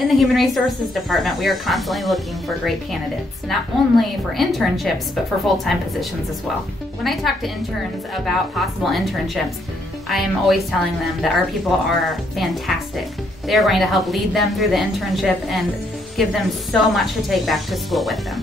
In the Human Resources Department, we are constantly looking for great candidates, not only for internships, but for full-time positions as well. When I talk to interns about possible internships, I am always telling them that our people are fantastic. They are going to help lead them through the internship and give them so much to take back to school with them.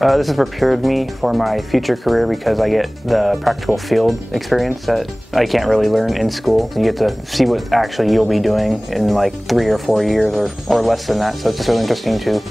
Uh, this has prepared me for my future career because I get the practical field experience that I can't really learn in school. You get to see what actually you'll be doing in like three or four years or, or less than that. So it's just really interesting to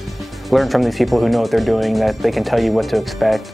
learn from these people who know what they're doing, that they can tell you what to expect.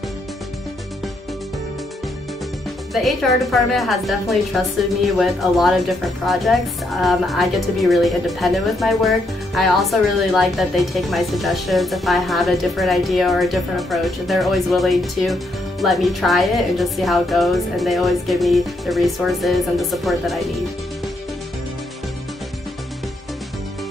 The HR department has definitely trusted me with a lot of different projects. Um, I get to be really independent with my work. I also really like that they take my suggestions if I have a different idea or a different approach. They're always willing to let me try it and just see how it goes. And they always give me the resources and the support that I need.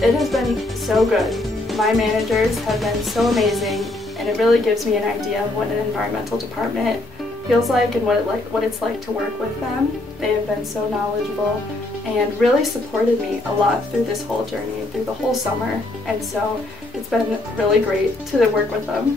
It has been so good. My managers have been so amazing and it really gives me an idea of what an environmental department feels like and what, it like, what it's like to work with them. They have been so knowledgeable and really supported me a lot through this whole journey, through the whole summer. And so it's been really great to work with them.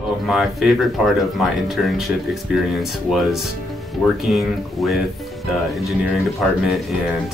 Well, my favorite part of my internship experience was working with the engineering department and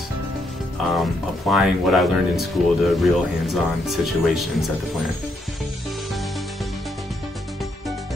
um, applying what I learned in school to real hands-on situations at the plant.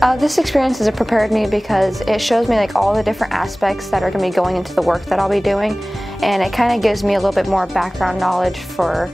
Uh, this experience has prepared me because it shows me like all the different aspects that are going to be going into the work that I'll be doing and it kind of gives me a little bit more background knowledge for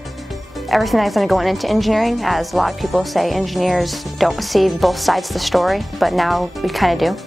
everything that's going to go into engineering as a lot of people say engineers don't see both sides of the story but now we kind of do.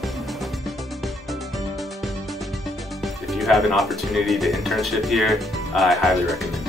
If you have an opportunity to internship here, I highly recommend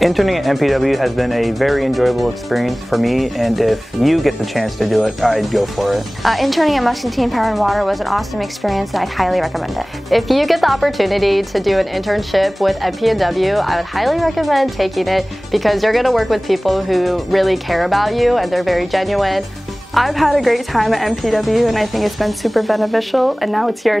Interning at MPW has been a very enjoyable experience for me and if you get the chance to do it, I'd go for it. Uh, interning at Muscatine Power and Water was an awesome experience and I'd highly recommend it. If you get the opportunity to do an internship with MPW, I would highly recommend taking it because you're going to work with people who really care about you and they're very genuine. I've had a great time at MPW and I think it's been super beneficial and now it's your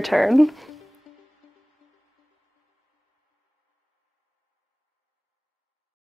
turn.